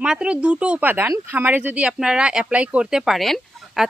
মাত্র দুটো উপাদান খামারে যদি আপনারা অ্যাপ্লাই করতে পারেন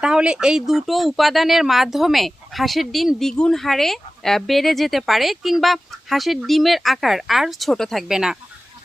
তাহলে এই দুটো উপাদানের মাধ্যমে হাঁসের ডিম দ্বিগুণ হারে বেড়ে যেতে পারে কিংবা হাঁসের ডিমের আকার আর ছোট থাকবে না।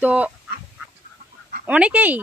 তো অনেকেই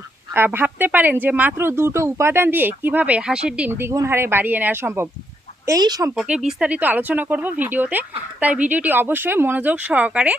ভাবতে পারেন যে মাত্র দুটো উপাদান দিয়ে কীভাবে হাঁসের ডিম দ্বিগুণ হারে বাড়িয়ে নেওয়া সম্ভব। এই সম্পর্কে বিস্তারিত আলোচনা করব ভিডিওতে, তাই ভিডিওটি অবশ্যই মনোযোগ সহকারে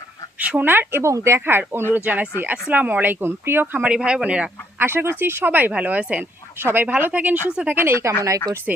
শোনার এবং দেখার অনুরোধ জানাচ্ছি। আসসালামু আলাইকুম, প্রিয় খামারি ভাই বোনেরা আশা করছি সবাই ভালো আছেন। সবাই ভালো থাকেন, সুস্থ থাকেন, এই কামনায় করছি।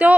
তো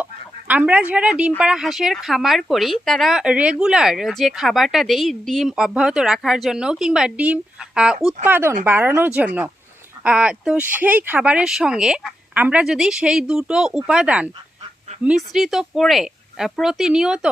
আমরা যারা ডিম পাড়া হাঁসের খামার করি, তারা রেগুলার যে খাবারটা দেই, ডিম অব্যাহত রাখার জন্য কিংবা ডিম উৎপাদন বাড়ানোর জন্য তো সেই খাবারের সঙ্গে আমরা যদি সেই দুটো উপাদান মিশ্রিত করে প্রতিনিয়ত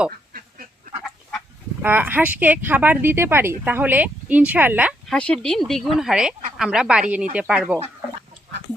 হাঁসকে খাবার দিতে পারি, তাহলে ইনশাআল্লাহ হাঁসের ডিম দ্বিগুণ হারে আমরা বাড়িয়ে নিতে পারব।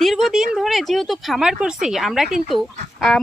দীর্ঘদিন ধরে যেহেতু খামার করছি, আমরা কিন্তু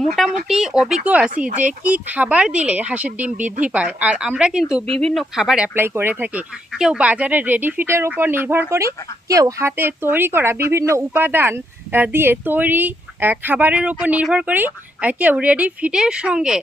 মোটামুটি অভিজ্ঞ আছি যে কি খাবার দিলে হাঁসের ডিম বৃদ্ধি পায়। আর আমরা কিন্তু বিভিন্ন খাবার অ্যাপ্লাই করে থাকি। কেউ বাজারের রেডি ফিটের উপর নির্ভর করি, কেউ হাতে তৈরি করা বিভিন্ন উপাদান দিয়ে তৈরি খাবারের উপর নির্ভর করি কেউ রেডি ফিটের সঙ্গে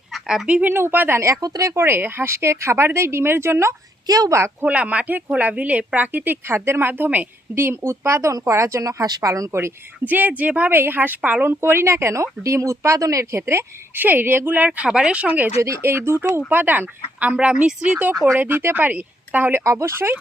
বিভিন্ন উপাদান একত্রে করে হাঁসকে খাবার দেয় ডিমের জন্য, কেউ বা খোলা মাঠে, খোলা বিলে প্রাকৃতিক খাদ্যের মাধ্যমে ডিম উৎপাদন করার জন্য হাঁস পালন করি। যে যেভাবেই হাঁস পালন করি না কেন, ডিম উৎপাদনের ক্ষেত্রে সেই রেগুলার খাবারের সঙ্গে যদি এই দুটো উপাদান আমরা মিশ্রিত করে দিতে পারি, তাহলে অবশ্যই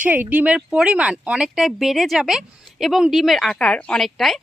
সেই ডিমের পরিমাণ অনেকটাই বেড়ে যাবে এবং ডিমের আকার অনেকটাই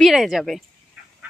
বেড়ে যাবে।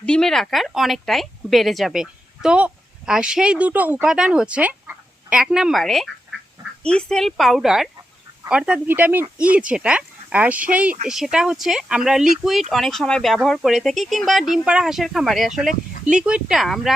ডিমের আকার অনেকটাই বেড়ে যাবে। তো সেই দুটো উপাদান হচ্ছে, এক নম্বরে ইসেল পাউডার অর্থাৎ ভিটামিন ই যেটা সেই, সেটা হচ্ছে আমরা লিকুইড অনেক সময় ব্যবহার করে থাকি, কিংবা ডিম পাড়া হাঁসের খামারে আসলে লিকুইডটা আমরা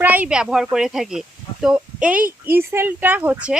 প্রায় ব্যবহার করে থাকি। তো এই ইসেলটা হচ্ছে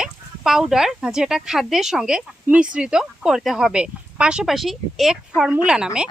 পাউডার যেটা খাদ্যের সঙ্গে মিশ্রিত করতে হবে। পাশাপাশি এক ফর্মুলা নামে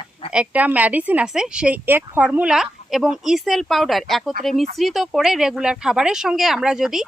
একটা মেডিসিন আছে, সেই এক ফর্মুলা এবং ইসেল পাউডার একত্রে মিশ্রিত করে রেগুলার খাবারের সঙ্গে আমরা যদি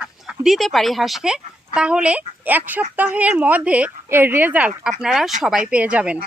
দিতে পারি হাঁসকে, তাহলে এক সপ্তাহের মধ্যে এর রেজাল্ট আপনারা সবাই পেয়ে যাবেন।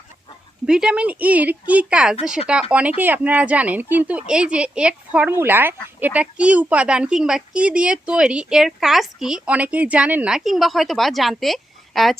ভিটামিন ইর কি কাজ সেটা অনেকেই আপনারা জানেন, কিন্তু এই যে এক ফর্মুলা, এটা কি উপাদান কিংবা কি দিয়ে তৈরি, এর কাজ কি অনেকেই জানেন না কিংবা হয়তোবা জানতে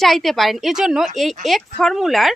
চাইতে পারেন। এজন্য এই এক ফর্মুলার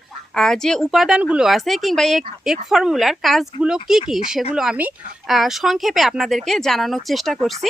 যে উপাদানগুলো আছে কিংবা এক এক ফর্মুলার কাজগুলো কি কি, সেগুলো আমি সংক্ষেপে আপনাদেরকে জানানোর চেষ্টা করছি।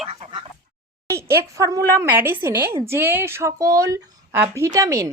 এই এক ফর্মুলা মেডিসিনে যে সকল ভিটামিন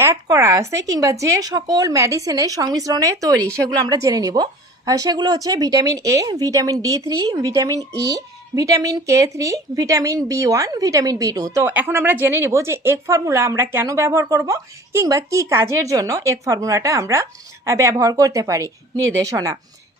অ্যাড করা আছে কিংবা যে সকল মেডিসিনের সংমিশ্রণে তৈরি, সেগুলো আমরা জেনে নিব। সেগুলো হচ্ছে vitamin A vitamin D three vitamin E vitamin K three vitamin B one vitamin B two তো এখন আমরা জেনে নিব যে এক ফর্মুলা আমরা কেন ব্যবহার করব কিংবা কি কাজের জন্য এক ফর্মুলাটা আমরা ব্যবহার করতে পারি। নির্দেশনা,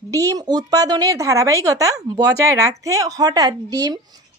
ডিম উৎপাদনের ধারাবাহিকতা বজায় রাখতে হঠাৎ ডিম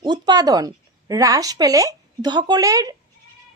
উৎপাদন হ্রাস পেলে ধকলের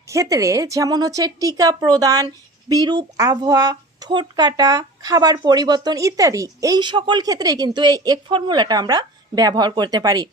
ক্ষেত্রে যেমন হচ্ছে টিকা প্রদান, বিরূপ আবহাওয়া, ঠোঁট কাটা, খাবার পরিবর্তন ইত্যাদি, এই সকল ক্ষেত্রে কিন্তু এই এক ফর্মুলাটা আমরা ব্যবহার করতে পারি।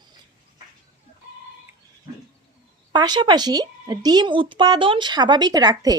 পাশাপাশি ডিম উৎপাদন স্বাভাবিক রাখতে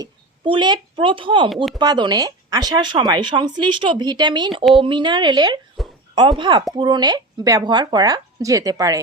পুলেট প্রথম উৎপাদনে আসার সময় সংশ্লিষ্ট ভিটামিন ও মিনারেলের অভাব পূরণে ব্যবহার করা যেতে পারে।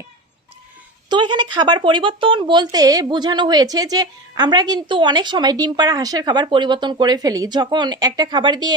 তো এখানে খাবার পরিবর্তন বলতে বোঝানো হয়েছে যে আমরা কিন্তু অনেক সময় ডিম পাড়া হাঁসের খাবার পরিবর্তন করে ফেলি। যখন একটা খাবার দিয়ে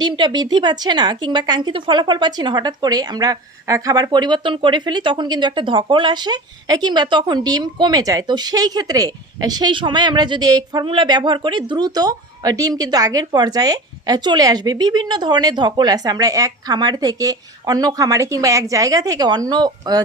ডিমটা বৃদ্ধি পাচ্ছে না কিংবা কাঙ্ক্ষিত ফলাফল পাচ্ছি না, হঠাৎ করে আমরা খাবার পরিবর্তন করে ফেলি, তখন কিন্তু একটা ধকল আসে কিংবা তখন ডিম কমে যায়। তো সেই ক্ষেত্রে সেই সময় আমরা যদি এই ফর্মুলা ব্যবহার করি, দ্রুত ডিম কিন্তু আগের পর্যায়ে চলে আসবে। বিভিন্ন ধরনের ধকল আছে। আমরা এক খামার থেকে অন্য খামারে কিংবা এক জায়গা থেকে অন্য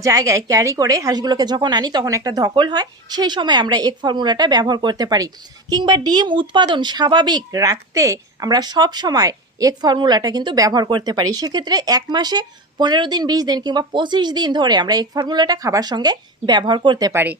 জায়গায় ক্যারি করে হাঁসগুলোকে যখন আনি, তখন একটা ধকল হয়। সেই সময় আমরা এক ফর্মুলাটা ব্যবহার করতে পারি। কিংবা ডিম উৎপাদন স্বাভাবিক রাখতে আমরা সব সময় এক ফর্মুলাটা কিন্তু ব্যবহার করতে পারি। সেক্ষেত্রে এক মাসে পনেরো দিন, বিশ দিন কিংবা পঁচিশ দিন ধরে আমরা এক ফর্মুলাটা খাবার সঙ্গে ব্যবহার করতে পারি।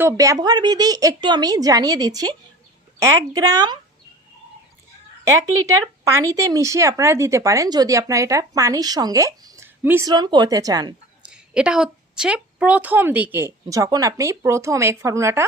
তো ব্যবহার বিধি একটু আমি জানিয়ে দিচ্ছি। এক গ্রাম এক লিটার পানিতে মিশিয়ে আপনারা দিতে পারেন যদি আপনারা এটা পানির সঙ্গে মিশ্রণ করতে চান। এটা হচ্ছে প্রথম দিকে, যখন আপনি প্রথম এক ফর্মুলাটা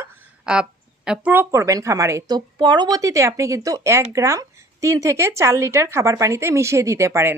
প্রয়োগ করবেন খামারে। তো পরবর্তীতে আপনি কিন্তু এক গ্রাম তিন থেকে চার লিটার খাবার পানিতে মিশিয়ে দিতে পারেন।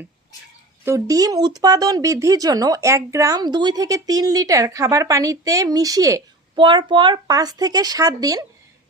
তো ডিম উৎপাদন বৃদ্ধির জন্য এক গ্রাম দুই থেকে তিন লিটার খাবার পানিতে মিশিয়ে পরপর পাঁচ থেকে সাত দিন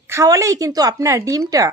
খাওয়ালেই কিন্তু আপনার ডিমটা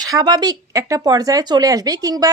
স্বাভাবিক একটা পর্যায়ে চলে আসবে কিংবা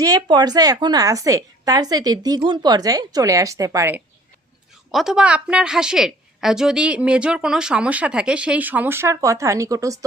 যে পর্যায়ে এখনও আছে, তার চাইতে দ্বিগুণ পর্যায়ে চলে আসতে পারে। অথবা আপনার হাঁসের যদি মেজর কোনো সমস্যা থাকে, সেই সমস্যার কথা নিকটস্থ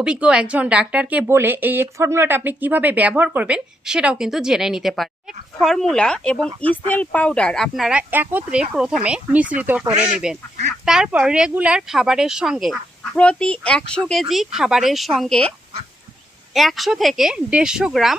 অভিজ্ঞ একজন ডাক্তারকে বলে এই এক ফর্মুলাটা আপনি কীভাবে ব্যবহার করবেন, সেটাও কিন্তু জেনে নিতে পারেন। এক ফর্মুলা এবং ইসেল পাউডার আপনারা একত্রে প্রথমে মিশ্রিত করে নেবেন। তারপর রেগুলার খাবারের সঙ্গে, প্রতি একশো কেজি খাবারের সঙ্গে একশো থেকে দেড়শো গ্রাম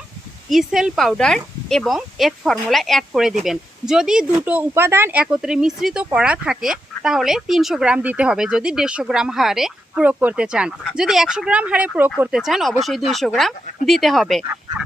ইসেল পাউডার এবং এক ফর্মুলা অ্যাড করে দিবেন। যদি দুটো উপাদান একত্রে মিশ্রিত করা থাকে, তাহলে তিনশো গ্রাম দিতে হবে। যদি দেড়শো গ্রাম হারে প্রয়োগ করতে চান। যদি একশো গ্রাম হারে প্রয়োগ করতে চান, অবশ্যই দুইশো গ্রাম দিতে হবে।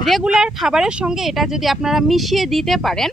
রেগুলার খাবারের সঙ্গে এটা যদি আপনারা মিশিয়ে দিতে পারেন,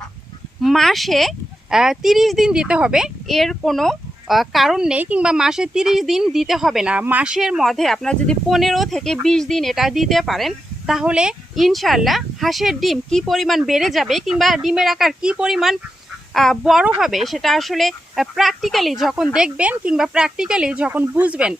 মাসে তিরিশ দিন দিতে হবে। এর কোনো কারণ নেই কিংবা মাসে তিরিশ দিন দিতে হবে না। মাসের মধ্যে আপনার যদি পনেরো থেকে বিশ দিন এটা দিতে পারেন তাহলে ইনশাল্লাহ হাঁসের ডিম কি পরিমাণ বেড়ে যাবে কিংবা ডিমের আকার কি পরিমাণ বড় হবে সেটা আসলে প্র্যাকটিক্যালি যখন দেখবেন কিংবা প্র্যাকটিক্যালি যখন বুঝবেন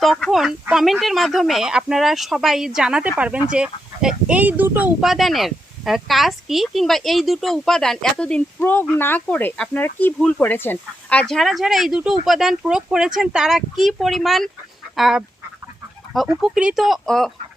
তখন কমেন্টের মাধ্যমে আপনারা সবাই জানাতে পারবেন যে এই দুটো উপাদানের কাজ কি কিংবা এই দুটো উপাদান এতদিন প্রয়োগ না করে আপনারা কি ভুল করেছেন? আর যারা যারা এই দুটো উপাদান প্রয়োগ করেছেন তারা কি পরিমাণ উপকৃত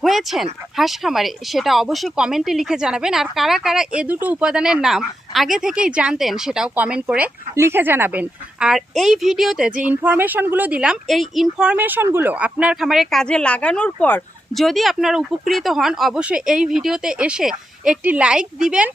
হয়েছেন হাঁস খামারে সেটা অবশ্যই কমেন্টে লিখে জানাবেন। আর কারা কারা এ দুটো উপাদানের নাম আগে থেকেই জানতেন, সেটাও কমেন্ট করে লিখে জানাবেন। আর এই ভিডিওতে যে ইনফরমেশনগুলো দিলাম, এই ইনফরমেশনগুলো আপনার খামারে কাজে লাগানোর পর যদি আপনারা উপকৃত হন, অবশ্যই এই ভিডিওতে এসে একটি লাইক দিবেন,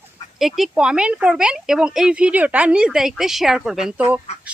একটি কমেন্ট করবেন এবং এই ভিডিওটা নিজ দায়িত্বে শেয়ার করবেন। তো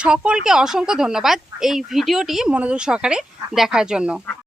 সকলকে অসংখ্য ধন্যবাদ এই ভিডিওটি মনোযোগ সহকারে দেখার জন্য।